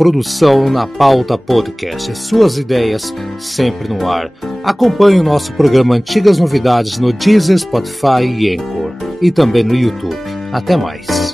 produção na Pauta Podcast. Suas ideias sempre no ar. Acompanhe o nosso programa Antigas Novidades no Deezer, Spotify e Anchor. E também no YouTube. Até mais.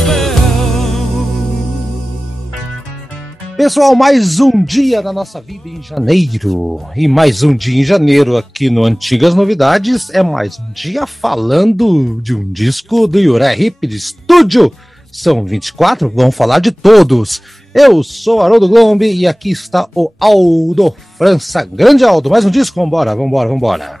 Pessoal, mais um dia da nossa vida em janeiro. E mais um dia em janeiro aqui no Antigas Novidades. É mais um dia falando de um disco do Yuré Hip de estúdio. São 24, vamos falar de todos. Eu sou Haroldo Glombe e aqui está o Aldo França. Grande Aldo, mais um disco? Vambora, vambora, vambora.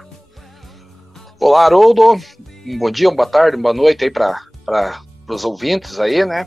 Olá, Haroldo. Um bom dia, uma boa tarde, uma boa noite aí para os ouvintes aí, né?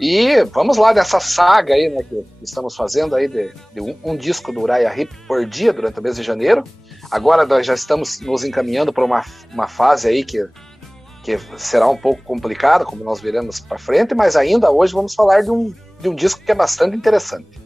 E vamos lá dessa saga aí, né, que estamos fazendo aí de, de um, um, disco do Uriah Heep por dia durante o mês de janeiro. Agora nós já estamos nos encaminhando para uma, uma fase aí que, que será um pouco complicada, como nós veremos para frente, mas ainda hoje vamos falar de um, de um disco que é bastante interessante.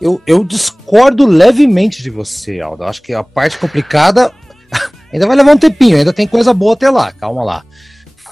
Eu, eu discordo levemente de você, Aldo. Acho que a parte complicada ainda vai levar um tempinho, ainda tem coisa boa até lá, calma lá.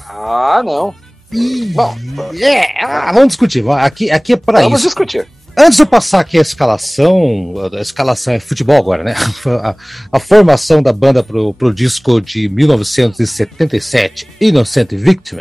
Ah, não. Bom, é, ah, vamos discutir. Aqui, aqui é para isso. Vamos discutir. Antes de eu passar aqui a escalação, a escalação é futebol agora, né? A, a formação da banda pro, pro disco de 1977, Innocent Victim.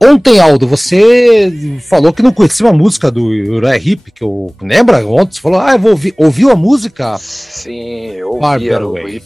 Ontem, Aldo, você falou que não conhecia uma música do Uriah Hip, que eu lembra ontem? Você falou, ah, eu vou ouvir. Ouviu a música? Sim, eu ouvi. Eu ouvi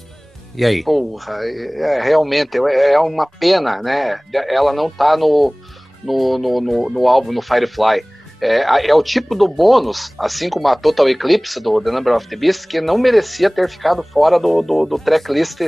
e aí? Porra, é, realmente é, é uma pena, né? Ela não tá no, no, no, no, no álbum, no Firefly. É, é, o tipo do bônus, assim como a Total Eclipse do The Number of the Beast, que não merecia ter ficado fora do, do, do tracklist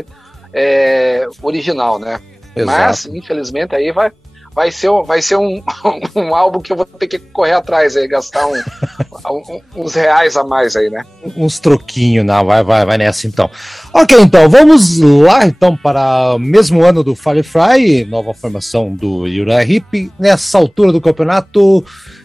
é, original, né? Exato. Mas, infelizmente, aí vai, vai ser, vai ser um, um álbum que eu vou ter que correr atrás aí, gastar um, um, uns reais a mais aí, né? Uns troquinhos, não, vai, vai, vai nessa então. Ok, então, vamos lá então para o mesmo ano do Firefly, nova formação do Uriah Heep. Nessa altura do campeonato,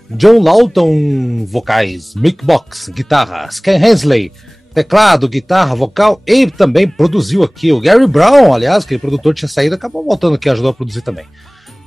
John Lawton, vocais, Mick Box, guitarras, Ken Hensley, teclado, guitarra, vocal e também produziu aqui o Gary Brown, aliás, que o produtor tinha saído, acabou voltando aqui, ajudou a produzir também.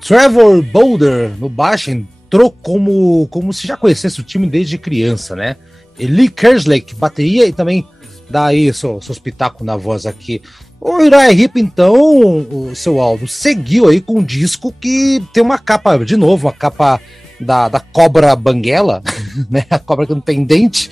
Trevor Boulder no baixo entrou como, como se já conhecesse o time desde criança, né? Lee Kerslake, bateria e também dá aí seu, seu espetáculo na voz aqui. O Uriah Heep, então, o seu Aldo, seguiu aí com um disco que tem uma capa, de novo, uma capa da, da cobra banguela, né? A cobra que não tem dente.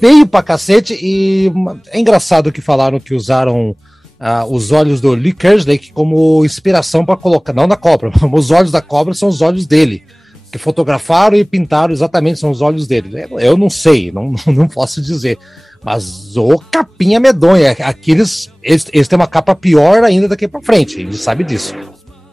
É pra cacete e é engraçado que falaram que usaram uh, os olhos do Lee Kerslake como inspiração para colocar, não da cobra, os olhos da cobra são os olhos dele, que fotografaram e pintaram exatamente, são os olhos dele. Eu não sei, não, não posso dizer. Mas o capinha medonha, aqueles eles, eles têm uma capa pior ainda daqui para frente, ele sabe disso.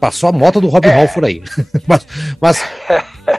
Passou a moto do Rob é. Hall por aí. mas, mas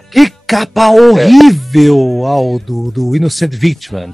que capa horrível, Aldo, do Innocent Victim.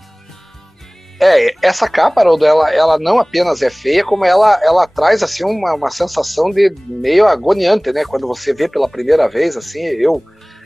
É, essa capa, Haroldo, ela, ela não apenas é feia, como ela, ela traz, assim, uma, uma sensação de meio agoniante, né? Quando você vê pela primeira vez, assim, eu...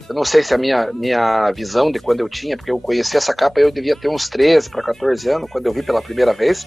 Eu não sei se a minha, minha visão de quando eu tinha, porque eu conheci essa capa, eu devia ter uns 13 para 14 anos, quando eu vi pela primeira vez.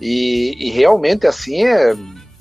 E, e realmente, assim, é,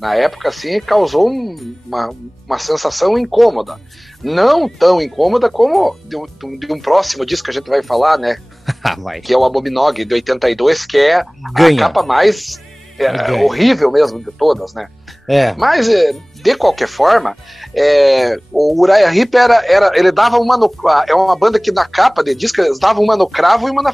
na época, assim, causou um, uma, uma sensação incômoda. Não tão incômoda como de, de, um próximo disco que a gente vai falar, né? que é o Abominog de 82, que é Ganha. a capa mais é, horrível mesmo de todas, né? É. Mas, é, de qualquer forma, é, o Uriah Heep era, era, ele dava uma no, é uma banda que na capa de disco eles davam uma no cravo e uma na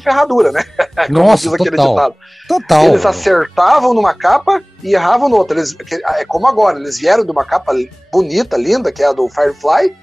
ferradura, né? Nossa, total. total. Eles acertavam numa capa e erravam outra. Eles, é como agora, eles vieram de uma capa bonita, linda, que é a do Firefly,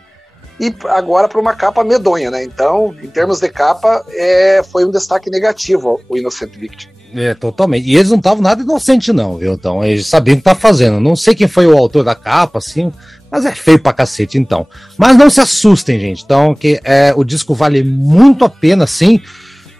e agora para uma capa medonha, né? Então, em termos de capa, é, foi um destaque negativo o Innocent Victim. É, totalmente. E eles não estavam nada inocentes, não, viu? Então, eles sabiam o que tá fazendo. Não sei quem foi o autor da capa, assim, mas é feio pra cacete, então. Mas não se assustem, gente. Então, que é, o disco vale muito a pena, sim.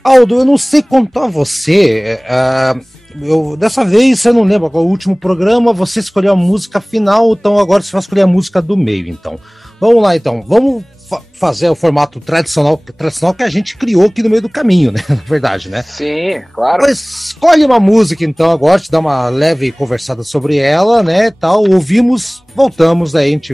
Aldo, eu não sei quanto a você. É, eu, dessa vez, você não lembra qual o último programa, você escolheu a música final, então agora você vai escolher a música do meio, então. Vamos lá, então. Vamos fa fazer o formato tradicional, tradicional que a gente criou aqui no meio do caminho, né? Na verdade, né? Sim, claro. Mas escolhe uma música, então, agora, te dar uma leve conversada sobre ela, né? Tal, ouvimos, voltamos, daí a gente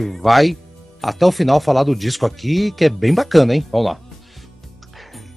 vai até o final falar do disco aqui, que é bem bacana, hein? Vamos lá.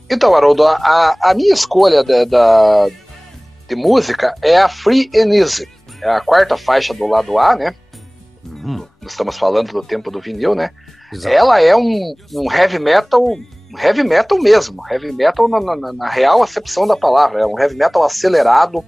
Então, Haroldo, a, a minha escolha da, da, de música é a Free and Easy. É a quarta faixa do lado A, né? Uhum. Estamos falando do tempo do vinil, né? Exato. Ela é um, um, heavy metal, um heavy metal mesmo, heavy metal na, na, na, real acepção da palavra, é um heavy metal acelerado,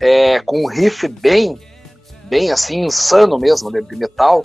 é, com um riff bem, bem assim, insano mesmo, de metal.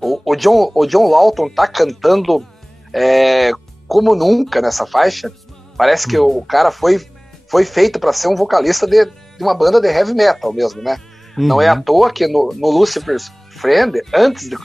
O, o, John, o John Lawton tá cantando é, como nunca nessa faixa. Parece que uhum. o, cara foi, foi feito para ser um vocalista de, de, uma banda de heavy metal mesmo, né? Uhum. Não é à uhum. toa que no, no Lucifer's Friend, antes de,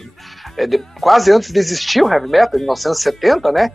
é, de, quase antes de existir o heavy metal, em 1970, né?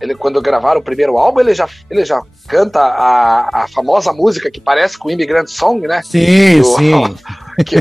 Ele, quando gravaram o primeiro álbum, ele já, ele já canta a, a famosa música que parece com o Immigrant Song, né? Sim, que o, sim. Que,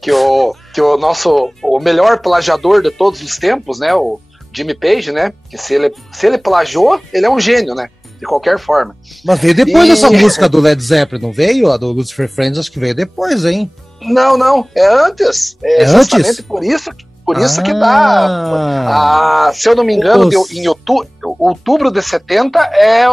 que, o, que o nosso o melhor plagiador de todos os tempos, né? O Jimmy Page, né? Que se ele, se ele plagiou, ele é um gênio, né? De qualquer forma. Mas veio depois e... dessa música do Led Zeppelin, não veio? A do Lucifer Friends, acho que veio depois, hein? Não, não, é antes. É, é justamente antes? por isso que por isso ah, que dá. A, se eu não me engano, os... em outubro, outubro de 70 é o,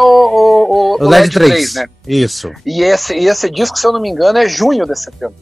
o, o, o LED 3. 3. né? Isso. E esse, e esse disco, se eu não me engano, é junho de 70.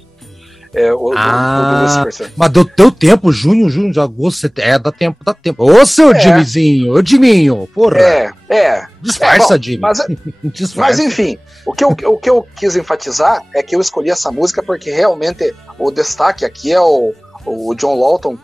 É, o, ah, do, do mas deu teu tempo, junho, junho, de agosto, setembro, é, dá tempo, dá tempo. Ô, seu é. Jimmyzinho, ô, Jiminho, porra. É, é. Disfarça, é, bom, Jimmy. Mas, Disfarça. mas enfim, o que, eu, o que eu quis enfatizar é que eu escolhi essa música porque realmente o destaque aqui é o, o John Walton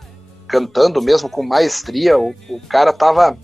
cantando mesmo com maestria, o, o cara tava,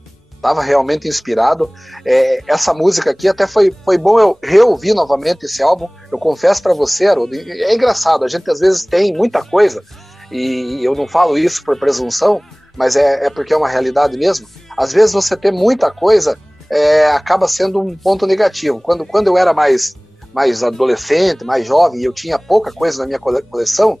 tava realmente inspirado. É, essa música aqui até foi, foi bom eu reouvir novamente esse álbum. Eu confesso para você, Haroldo, é engraçado, a gente às vezes tem muita coisa, e eu não falo isso por presunção, mas é, é porque é uma realidade mesmo. Às vezes você ter muita coisa é, acaba sendo um ponto negativo. Quando, quando eu era mais, mais adolescente, mais jovem, e eu tinha pouca coisa na minha coleção,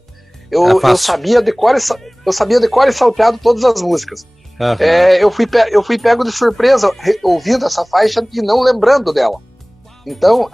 eu, eu sabia de cor, eu sabia de cor e salteado todas as músicas. Uhum. É, eu, fui, eu fui pego de surpresa ouvindo essa faixa e não lembrando dela. Então,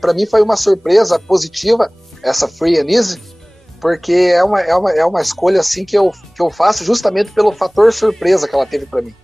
para mim foi uma surpresa positiva essa Free and Easy, porque é uma, é uma, é uma escolha assim que eu, que eu faço justamente pelo fator surpresa que ela teve para mim.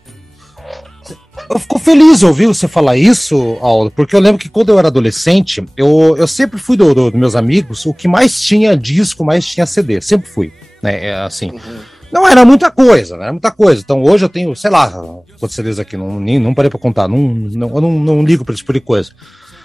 Eu fico feliz ouvir você falar isso, Aldo, porque eu lembro que quando eu era adolescente, eu, eu sempre fui dos do, do meus amigos, o que mais tinha disco, mais tinha CD, sempre fui, né, é, assim. Uhum. Não era muita coisa, não era muita coisa. Então hoje eu tenho, sei lá, quantos CDs aqui, não, nem, não parei pra contar, não, não, eu não, não ligo pra esse tipo de coisa.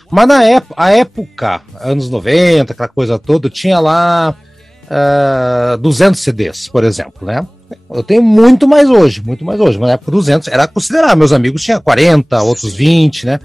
Mas na época, a época, anos 90, aquela coisa toda, tinha lá uh, ah, 200 CDs, por exemplo, né? Eu tenho muito mais hoje, muito mais hoje. Mas na época 200 era considerável. Meus amigos tinham 40, outros 20, né?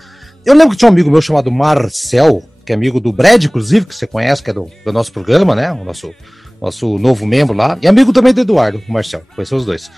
Eu lembro que tinha um amigo meu chamado Marcel, que é amigo do Brad, inclusive, que você conhece, que é do, do nosso programa, né? O nosso, nosso novo membro lá. E amigo também do Eduardo, o Marcel. Conheceu os dois.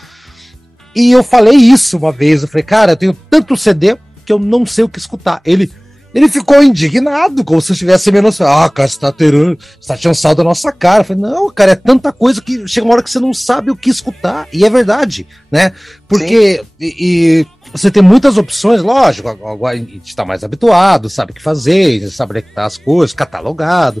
E eu falei isso uma vez. Eu falei, cara, eu tenho tanto CD que eu não sei o que escutar. Ele, ele ficou indignado, como se estivesse menos. Ah, cara, você tá tirando, você tá tirando sal da nossa cara. Eu falei, não, cara, é tanta coisa que chega uma hora que você não sabe o que escutar. E é verdade, né? Porque e, e, você tem muitas opções, lógico, agora a gente está mais habituado, sabe o que fazer, sabe onde é tá as coisas, catalogado.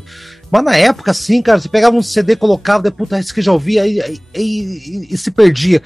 Mas na época, assim, cara, você pegava um CD, colocava, de puta, isso que já ouvia, e, e, e se perdia.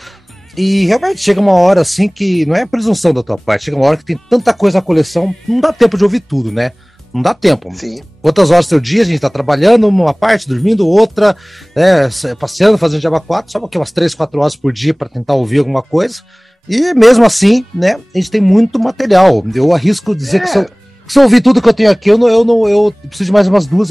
E realmente chega uma hora assim que não é presunção da tua parte, chega uma hora que tem tanta coisa na coleção, não dá tempo de ouvir tudo, né? Não dá tempo. Sim. Quantas horas do seu dia a gente tá trabalhando, uma parte, dormindo, outra, né, passeando, fazendo Java 4, só umas 3, 4 horas por dia para tentar ouvir alguma coisa. E mesmo assim, né, a gente tem muito material. Eu arrisco dizer é. que se eu, se eu ouvir tudo que eu tenho aqui, eu não, eu não eu preciso de mais umas duas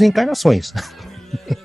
reencarnações.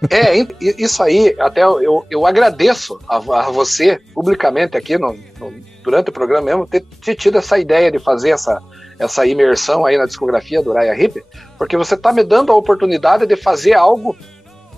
É, isso aí, até eu, eu agradeço a, a você publicamente aqui no, no, durante o programa mesmo ter, ter, tido essa ideia de fazer essa, essa imersão aí na discografia do Raya Hip, porque você está me dando a oportunidade de fazer algo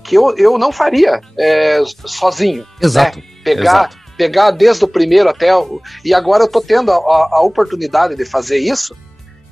que eu, eu não faria é, sozinho. Né? Exato. Né? Pegar, exato. pegar desde o primeiro até o. E agora eu estou tendo a, a, a oportunidade de fazer isso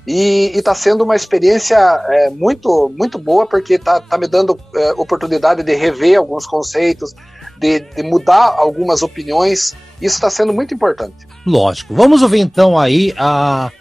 e está sendo uma experiência é, muito, muito boa, porque está tá me dando é, oportunidade de rever alguns conceitos, de, de mudar algumas opiniões. Isso está sendo muito importante. Lógico. Vamos ouvir então aí a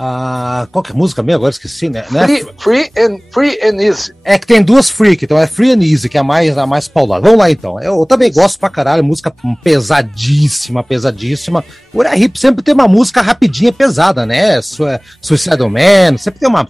a. Qual que é a música mesmo? Agora esqueci, né? né? Free, free, and, free and Easy. É que tem duas Freak, então é Free and Easy, que é a mais, a mais paulada. Vamos lá então. Eu, eu também gosto pra caralho, música pesadíssima, pesadíssima. O Hip sempre tem uma música rapidinha, pesada, né? Suicide Man, sempre tem uma.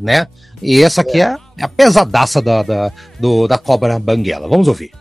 né? E essa aqui é, é a pesadaça da, da, do, da cobra banguela. Vamos ouvir.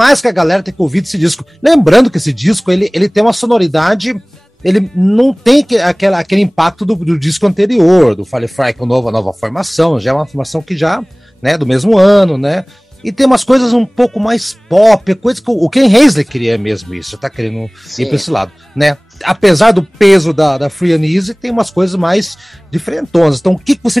Mais que a galera que ouvir esse disco. Lembrando que esse disco ele, ele tem uma sonoridade. Ele não tem aquele, aquele impacto do, do disco anterior, do Fire Fry com nova, nova formação. Já é uma formação que já, né, do mesmo ano, né? E tem umas coisas um pouco mais pop, coisa que o Ken Hazley queria mesmo isso, tá querendo Sim. ir pra esse lado, né? Apesar do peso da, da Free and Easy, tem umas coisas mais diferentonas. Então, o que, que você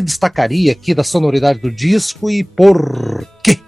destacaria aqui da sonoridade do disco e por quê?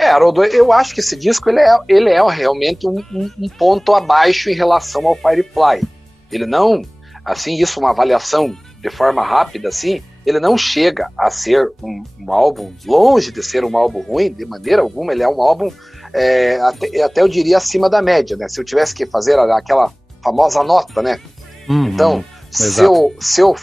É, Haroldo, eu acho que esse disco ele é, ele é realmente um, um, um, ponto abaixo em relação ao Firefly. Ele não, assim, isso uma avaliação de forma rápida, assim, ele não chega a ser um, um álbum, longe de ser um álbum ruim, de maneira alguma, ele é um álbum, é, até, até eu diria, acima da média, né? Se eu tivesse que fazer aquela famosa nota, né? Uhum, então, seu, seu,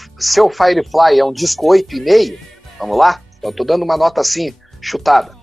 seu Firefly é um disco 8,5, vamos lá? Eu tô dando uma nota assim, chutada.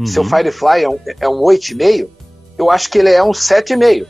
Uhum. Seu Firefly é um, é um 8,5, eu acho que ele é um 7,5.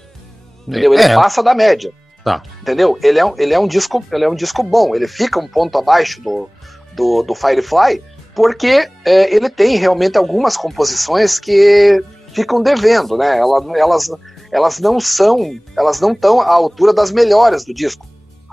Entendeu? Ele é. passa da média. Tá. Entendeu? Ele é, um, ele, é um disco, ele é um disco bom, ele fica um ponto abaixo do, do, do Firefly, porque é, ele tem realmente algumas composições que ficam devendo, né? Elas, elas, elas não são, elas não estão à altura das melhores do disco.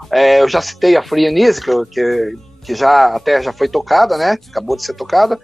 É, eu já citei a Free and Easy, que, que já até já foi tocada, né? Acabou de ser tocada.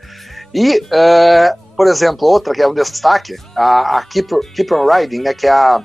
E, é, por exemplo, outra que é um destaque, a, a Keep, Keep on Riding, né? Que é a,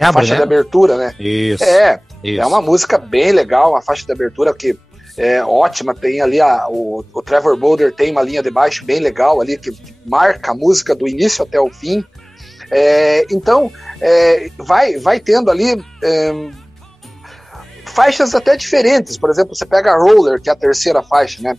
a faixa né? de abertura, né? Isso. É, isso. é uma música bem legal, uma faixa de abertura que é ótima. Tem ali a, o, o Trevor Boulder tem uma linha de baixo bem legal ali que, que marca a música do início até o fim. É, então, é, vai, vai tendo ali é, faixas até diferentes. Por exemplo, você pega a Roller, que é a terceira faixa, né?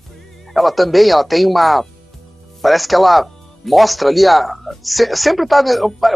Ela também ela tem uma. Parece que ela mostra ali a. Se, sempre tá.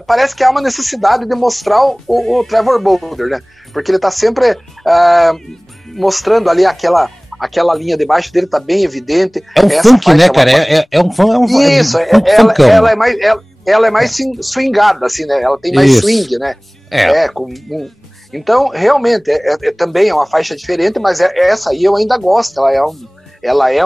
Parece que há uma necessidade de mostrar o, o Trevor Boulder, né? Porque ele tá sempre uh, mostrando ali aquela. Aquela linha de baixo dele tá bem evidente. É um Essa funk, né, é cara? É, é, é, um funk. É um, Isso, é, ela, ela, é mais. Ela, ela é mais swingada, assim, né? Ela tem mais Isso. swing, né? É. é com um, então, realmente, é, é, também é uma faixa diferente, mas é, essa aí eu ainda gosto. Ela é um, ela é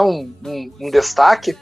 um, um, um destaque.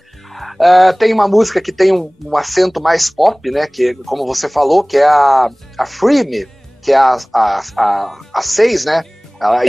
Uh, tem uma música que tem um, um, acento mais pop, né? Que, como você falou, que é a, a Free Me, que é a, a, a, a seis, né? A,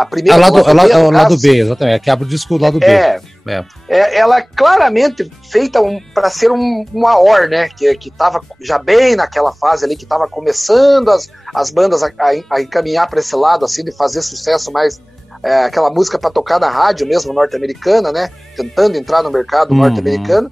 a primeira. É lado, é lado, é o lado B, exatamente. É que abre o disco do lado B. É, é. é ela é claramente feita um, para ser um, uma OR, né? Que, que tava já bem naquela fase ali, que estava começando as, as bandas a, a, a encaminhar para esse lado, assim, de fazer sucesso mais. É, aquela música para tocar na rádio mesmo norte-americana, né? Tentando entrar no mercado uhum. norte-americano.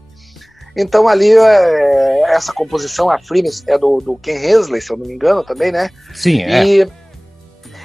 Então ali é, essa composição, a Free é do, do Ken Hensley, se eu não me engano, também, né? Sim, e, é.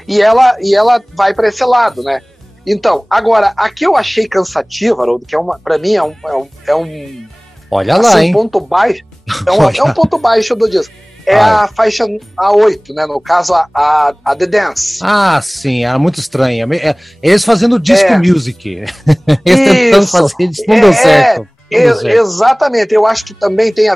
E ela, e ela vai para esse lado, né? Então, agora, aqui eu achei cansativo, Haroldo, que é uma, para mim é um, é um, é um Olha assim, lá, hein? ponto baixo. É um, é um ponto baixo do disco. É Ai. a faixa A8, né? No caso, a, a, a The Dance. Ah, sim, era muito estranha. É, eles fazendo disco é. music. Eles isso. tentando fazer, isso não deu é, certo. Não exatamente, eu acho que também tem a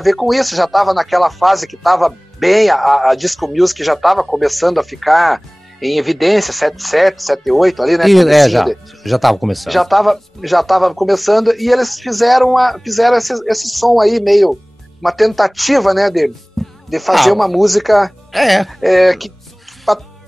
ver com isso. Já estava naquela fase que estava bem, a, a disco music já estava começando a ficar em evidência, 77, 78 ali, né? E, é, já, já tava começando. Já tava, já tava começando e eles fizeram, a, fizeram esse, esse som aí meio, uma tentativa, né, de, de fazer ah, uma música é. é que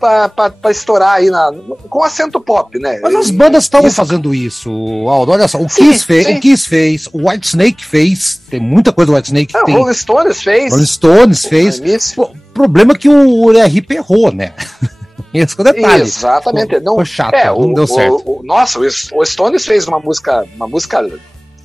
para estourar aí na, com acento pop, né? Mas as bandas estavam fazendo isso, Aldo. Olha só, o sim, Kiss fez, sim. o Kiss fez, o White Snake fez, tem muita coisa do White Snake. Ah, tem. Rolling Stones fez. Rolling Stones fez. O problema é que o RP errou, né? Esse é o detalhe. Exatamente. Não, Foi chato, é, não o, deu certo. O, o, nossa, o Stones fez uma música, uma música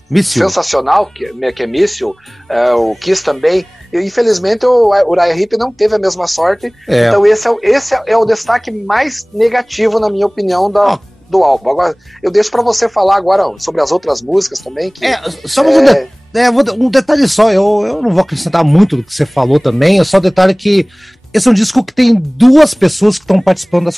Míssil. sensacional, que, que é Míssil, é, o Kiss também. E, infelizmente o Uriah Heep não teve a mesma sorte. É. Então esse, é, esse é o destaque mais negativo, na minha opinião, da, oh. do álbum. Agora, eu deixo para você falar agora sobre as outras músicas também. Que, é, só um, de, é, um detalhe só, eu, eu não vou acrescentar muito do que você falou também, é só o detalhe que esse é um disco que tem duas pessoas que estão participando das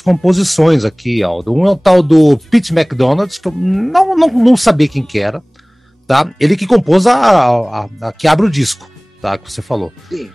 composições aqui, Aldo. Um é o tal do Pete McDonald's, que eu não, não, não sabia quem que era, tá? Ele que compôs a, a, a, que abre o disco, tá? Que você falou. Sim.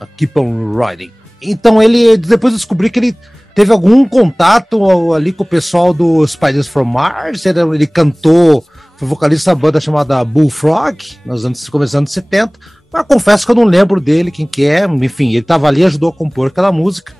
A Keep on Riding. Então ele, depois descobri que ele teve algum contato ali com o pessoal do Spiders from Mars, ele, ele cantou, foi vocalista da banda chamada Bullfrog, nos anos, começando anos 70, mas confesso que eu não lembro dele, quem que é. Enfim, ele tava ali, ajudou a compor aquela música,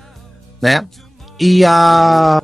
né? E a.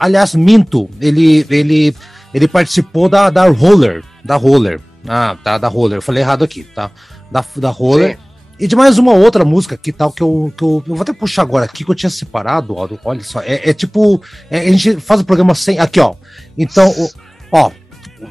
Aliás, minto, ele, ele, ele participou da, da Roller. Da Roller. Ah, tá, da Roller. Eu falei errado aqui, tá? Da, da Roller. Sim. E de mais uma outra música que tal que eu, que eu, eu vou até puxar agora aqui que eu tinha separado, ó, olha só, é, é tipo, é, a gente faz o programa sem, aqui ó, então, o, ó,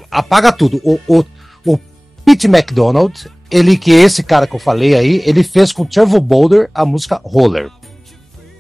apaga tudo, o, o, o Pete McDonald, ele que esse cara que eu falei aí, ele fez com o Trevor Boulder a música Roller.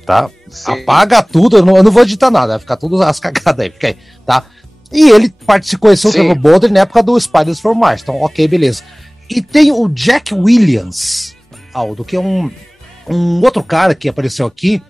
Tá? Sim. Apaga tudo, eu não, eu não vou editar nada, vai ficar tudo as cagadas aí, fica aí, tá? E ele participou, conheceu o Trevor Boulder na época do Spiders for Mars, então ok, beleza. E tem o Jack Williams, Aldo, que é um, um outro cara que apareceu aqui,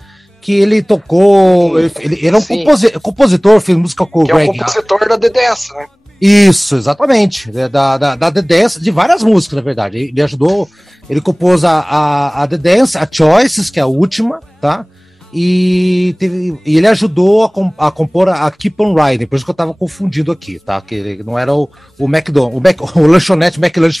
que ele tocou. Ele, ele era um composi compositor, fez música com o Greg. É o compositor da DDS, né? Isso, exatamente. Da, da, da The Dance, de várias músicas, na verdade. Ele ajudou, ele compôs a, a, a The Dance, a Choices, que é a última, tá? E, teve, e ele ajudou a, a, compor a Keep on Riding, por isso que eu tava confundido aqui, tá? Que ele não era o, o McDonald's, o, Mac, o lanchonete McLanche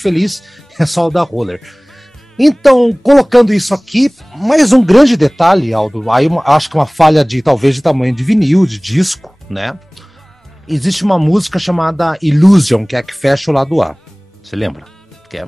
Feliz, é só o da Roller. Então, colocando isso aqui, mais um grande detalhe, Aldo, aí uma, acho que uma falha de talvez de tamanho de vinil, de disco, né? existe uma música chamada Illusion, que é a que fecha o lado A. Você lembra? Que é,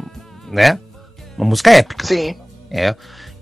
né? Uma música épica. Sim. É.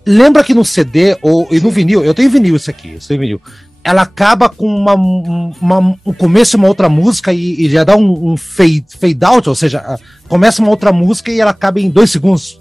Lembra que no CD ou e no vinil, eu tenho vinil isso aqui, eu tenho vinil. Ela acaba com uma, uma, um começo uma outra música e, e já dá um, um, fade, fade out, ou seja, começa uma outra música e ela acaba em dois segundos.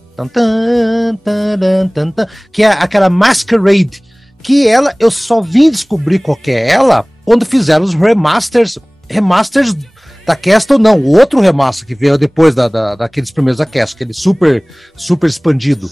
Que é aquela Masquerade. Que ela, eu só vim descobrir qual é ela quando fizeram os remasters remasters da Castle, não, o outro remaster que veio depois da, da, daqueles primeiros da Castle, aquele super, super expandido.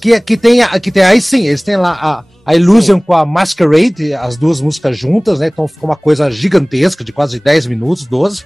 Que, que, tem, que tem aí sim, eles têm lá a, a Illusion sim. com a Masquerade, as duas músicas juntas, né? Então ficou uma coisa gigantesca, de quase 10 minutos, 12.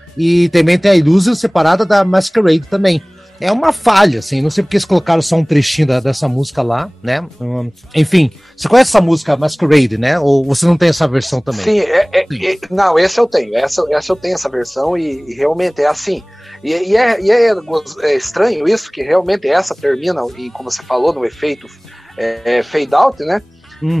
E também tem a Illusion separada da Masquerade também é uma falha, assim. Não sei porque eles colocaram só um trechinho da, dessa música lá, né? Um, enfim, você conhece essa música Masquerade, né? Ou você não tem essa versão também? Sim, é, é, Sim. É, não, essa eu tenho. Essa, essa eu tenho essa versão e, e realmente é assim. E, e, é, e é, é, estranho isso, que realmente essa termina, e como você falou, no efeito é, fade out, né? Uhum.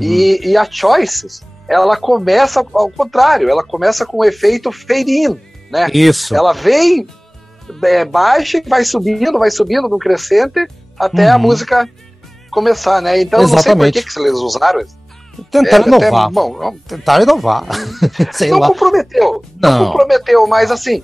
E, e a Choices, ela começa ao contrário, ela começa com o efeito fade in, né? Isso. Ela vem é, baixa, vai subindo, vai subindo no crescente até uhum. a música começar, né? Então Exatamente. não sei por que, que eles usaram. Tentaram é, inovar. Até, bom, tentaram inovar. não lá. comprometeu. Não. não comprometeu, mas assim,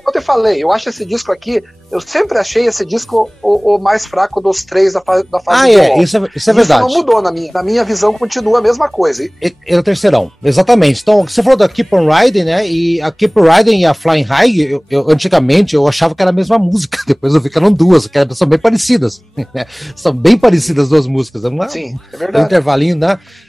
como eu te falei, eu acho esse disco aqui eu sempre achei esse disco o, o mais fraco dos três da, fa da fase Ah, é, isso é, isso é verdade. Isso não mudou na minha, na minha visão, continua a mesma coisa. E, é o terceirão, exatamente. Então, você falou da Keep on Riding, né? E a Keep on Riding e a Flying High, eu, eu, antigamente eu achava que era a mesma música, depois eu vi que eram duas, que são bem parecidas. Né? São bem parecidas as duas músicas. Uma, Sim, é verdade. Um intervalinho, né?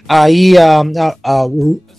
Aí a, a, a,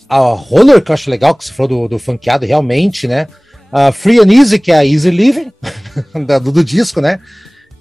a Roller, que eu acho legal, que você falou do, do funkeado, realmente, né? Uh, Free and Easy, que é a Easy Living, do, do, disco, né?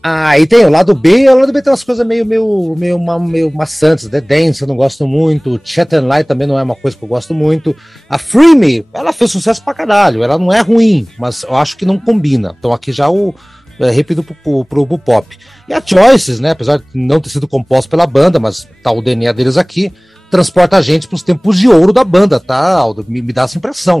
Aí ah, tem o lado B, o lado B tem umas coisas meio, meio, meio, meio maçantes. The Dance eu não gosto muito. Chat and Light também não é uma coisa que eu gosto muito. A Free Me, ela fez sucesso pra caralho. Ela não é ruim, mas eu acho que não combina. Então aqui já o. É, pro, pro, pop. E a Choices, né? Apesar de não ter sido composto pela banda, mas tá o DNA deles aqui transporta a gente para os tempos de ouro da banda, tá, Aldo? Me, me, dá essa impressão,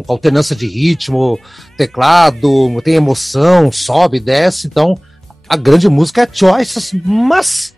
com alternância de ritmo, teclado, tem emoção, sobe, desce, então a grande música é Choices, mas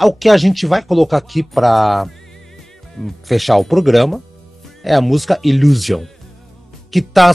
o que a gente vai colocar aqui para fechar o programa é a música Illusion, que tá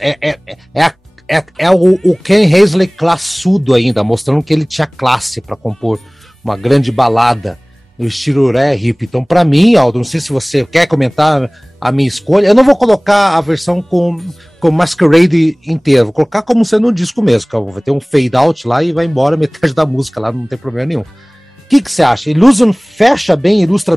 é, é, é, a, é, é o, o Ken Hazley classudo ainda, mostrando que ele tinha classe para compor uma grande balada no estilo rap. Então, para mim, Aldo, não sei se você quer comentar a minha escolha. Eu não vou colocar a versão com, com Masquerade inteira, vou colocar como sendo um disco mesmo. Que vai ter um fade out lá e vai embora metade da música lá, não tem problema nenhum. O que, você acha? Illusion fecha bem, ilustra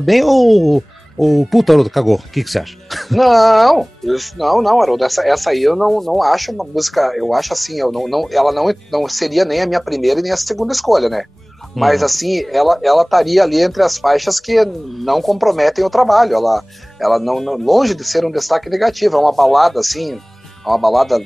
bem ou, ou puta, cagou? O que você acha? Não, não, não, Haroldo. Essa, essa aí eu não, não acho uma música. Eu acho assim, eu não, não, ela não, não seria nem a minha primeira e nem a segunda escolha, né? mas uhum. assim, ela ela estaria ali entre as faixas que não comprometem o trabalho. Ela, ela não, não, longe de ser um destaque negativo, é uma balada assim, é uma balada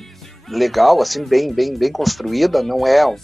legal, assim, bem bem bem construída. Não é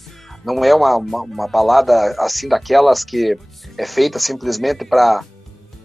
não é uma, uma, uma balada assim daquelas que é feita simplesmente para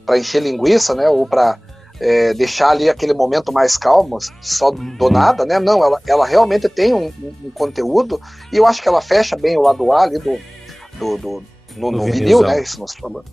para encher linguiça, né? Ou para é, deixar ali aquele momento mais calmo, só uhum. do nada, né? Não, ela, ela realmente tem um, um, um, conteúdo e eu acho que ela fecha bem o lado A ali do, do, do no, no vinil, né? Isso nós falamos.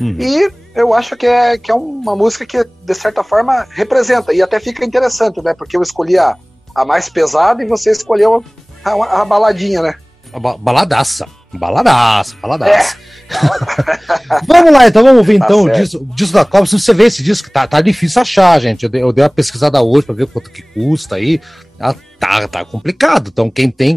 Uhum. E eu acho que é, que é uma música que, de certa forma, representa. E até fica interessante, né? Porque eu escolhi a, a mais pesada e você escolheu a, a baladinha, né? A ba baladaça. Baladaça, baladaça. É. vamos lá, então, vamos ouvir tá então o disco, o disco, da Copa. Se você vê esse disco, tá, tá difícil achar, gente. Eu dei, eu dei uma pesquisada hoje para ver quanto que custa aí. Ah, tá, tá complicado. Então, quem tem,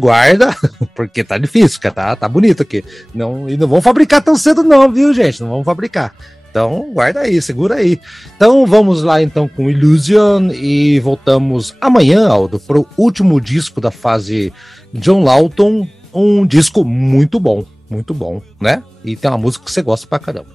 guarda, porque tá difícil, tá, tá bonito aqui. Não, e não vão fabricar tão cedo, não, viu, gente? Não vão fabricar. Então, guarda aí, segura aí. Então, vamos lá então com Illusion e voltamos amanhã, Aldo, para o último disco da fase John Lawton, um disco muito bom, muito bom, né? E tem uma música que você gosta pra caramba.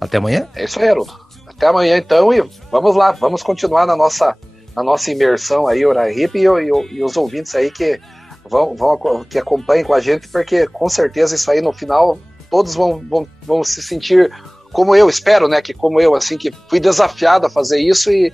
Até amanhã? É isso aí, Haroldo. Até amanhã então e vamos lá, vamos continuar na nossa, na nossa imersão aí, Ora Hip, e, e, e os ouvintes aí que vão, vão que acompanhem com a gente, porque com certeza isso aí no final todos vão, vão, vão se sentir como eu, espero, né? Que como eu, assim, que fui desafiado a fazer isso e,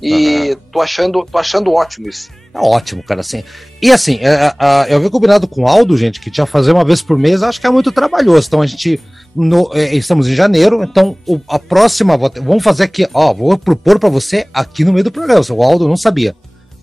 e uhum. tô, achando, tô achando ótimo isso. É ótimo, cara, assim. E assim, é, é, eu vi combinado com o Aldo, gente, que tinha fazer uma vez por mês, acho que é muito trabalhoso. Então a gente. No, é, estamos em janeiro, então o, a próxima. Vamos fazer aqui, ó, vou propor para você aqui no meio do programa. O Aldo não sabia.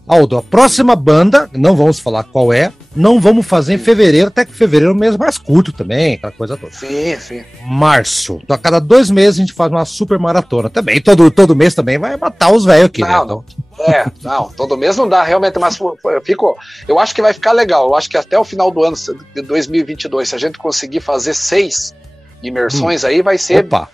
Aldo, a próxima banda, não vamos falar qual é, não vamos fazer em fevereiro, até que fevereiro é um mês mais curto também, aquela coisa toda. Sim, sim. Março. Então, a cada dois meses a gente faz uma super maratona também. Todo, todo mês também vai matar os velhos aqui, né? não, né? Então... É, não, todo mês não dá realmente, mas eu fico, eu acho que vai ficar legal. Eu acho que até o final do ano de 2022, se a gente conseguir fazer seis imersões hum. aí, vai ser, Opa.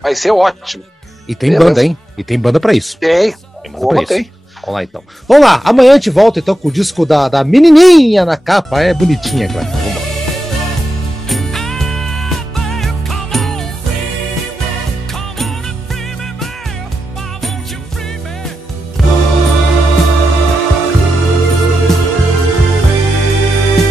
vai ser ótimo. E tem Beleza. banda, hein? E tem banda para isso. Tem. Tem banda Como tem. Vamos lá então. Vamos lá, amanhã a gente volta então com o disco da, da menininha na capa. É bonitinha, cara.